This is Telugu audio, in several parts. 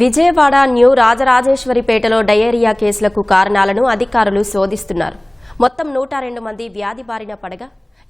విజయవాడ న్యూ రాజరాజేశ్వరిపేటలో డయేరియా కేసులకు కారణాలను అధికారులు శోధిస్తున్నారు. మొత్తం నూట రెండు మంది వ్యాధి బారిన పడగా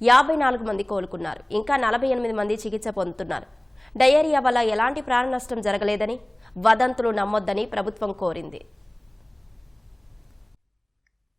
యాభై నాలుగు మంది కోలుకున్నారు. ఇంకా నలభై ఎనిమిది మంది చికిత్స పొందుతున్నారు. డయేరియా వల్ల ఎలాంటి ప్రాణ నష్టం జరగలేదని వదంతులు నమ్మొద్దని ప్రభుత్వం కోరింది.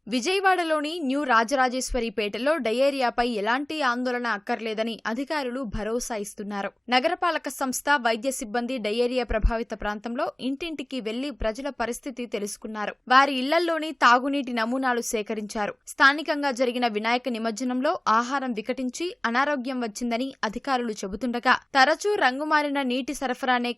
విజయవాడలోని న్యూ రాజరాజేశ్వరిపేటలో డయేరియాపై ఎలాంటి ఆందోళన అక్కర్లేదని అధికారులు భరోసా ఇస్తున్నారు. నగరపాలక సంస్థ వైద్య సిబ్బంది డయేరియా ప్రభావిత ప్రాంతంలో ఇంటింటికి వెళ్ళి ప్రజల పరిస్థితి తెలుసుకున్నారు. వారి ఇళ్ళల్లోని తాగునీటి నమూనాలు సేకరించారు. స్థానికంగా జరిగిన వినాయక నిమజ్జనంలో ఆహారం వికటించి అనారోగ్యం వచ్చిందని అధికారులు చెబుతుండగా తరచూ రంగుమారిన నీటి సరఫరానే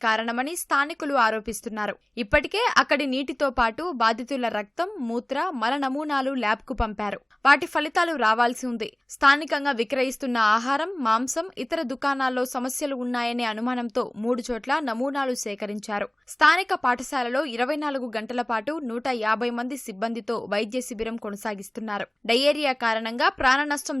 కారణమని స్థానికులు ఆరోపిస్తున్నారు. ఇప్పటికే అక్కడి నీటితో పాటు బాధితుల రక్తం మూత్ర మల నమూనాలు ల్యాబ్కు పంపారు. వాటి ఫలితాలు రావాల్సి ఉంది. స్థానికంగా విక్రయిస్తున్న ఆహారం మాంసం ఇతర దుకాణాల్లో సమస్యలు ఉన్నాయనే అనుమానంతో మూడు చోట్ల నమూనాలు సేకరించారు. స్థానిక పాఠశాలలో ఇరవై నాలుగు గంటల పాటు నూట యాభై మంది సిబ్బందితో వైద్య శిబిరం కొనసాగిస్తున్నారు. డయేరియా కారణంగా ప్రాణ నష్టం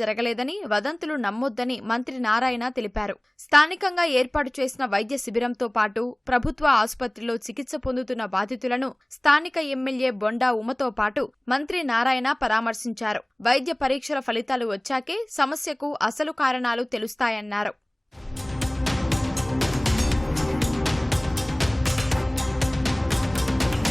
జరగలేదని వదంతులు నమ్మొద్దని మంత్రి నారాయణ తెలిపారు. స్థానికంగా ఏర్పాటు చేసిన వైద్య శిబిరంతో పాటు ప్రభుత్వ ఆసుపత్రిలో చికిత్స పొందుతున్న బాధితులను స్థానిక ఎమ్మెల్యే బొండా ఉమతో పాటు మంత్రి నారాయణ పరామర్శించారు. వైద్య పరీక్షల ఫలితాలు వచ్చాకే సమస్యకు అసలు కారణాలు తెలుస్తాయన్నారు.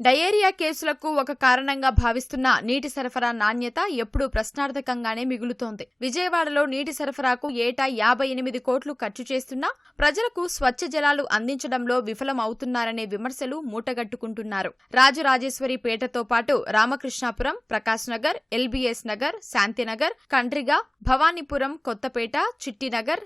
డయేరియా కేసులకు ఒక కారణంగా భావిస్తున్న నీటి సరఫరా నాణ్యత ఎప్పుడూ ప్రశ్నార్థకంగానే మిగులుతోంది. విజయవాడలో నీటి సరఫరాకు ఏటా యాభై ఎనిమిది కోట్లు ఖర్చు చేస్తున్నా ప్రజలకు స్వచ్ఛ జలాలు అందించడంలో విఫలం అవుతున్నారనే విమర్శలు మూటగట్టుకుంటున్నారు. రాజరాజేశ్వరి పేటతో పాటు Ramakrishnapuram Prakash Nagar LBS Nagar Shantinagar Kandriga Bhavanipuram Kothapeta Chittinagar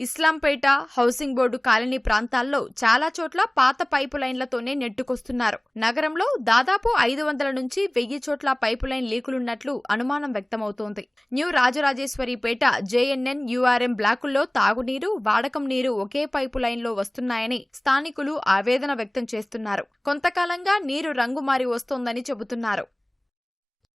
Islampeta housing board colony ప్రాంతాల్లో చాలా చోట్ల పాత పైపు లైన్లతోనే నెట్టుకొస్తున్నారు. నగరంలో దాదాపు ఐదు వందల నుంచి వెయ్యి చోట్ల పైపు లైన్ లీకులున్నట్లు అనుమానం వ్యక్తమవుతోంది. న్యూ రాజరాజేశ్వరిపేట జేఎన్ఎన్ యూఆర్ఎం బ్లాకుల్లో తాగునీరు వాడకం నీరు ఒకే పైపు లైన్లో వస్తున్నాయని స్థానికులు ఆవేదన వ్యక్తం చేస్తున్నారు. కొంతకాలంగా నీరు రంగు మారి వస్తోందని చెబుతున్నారు.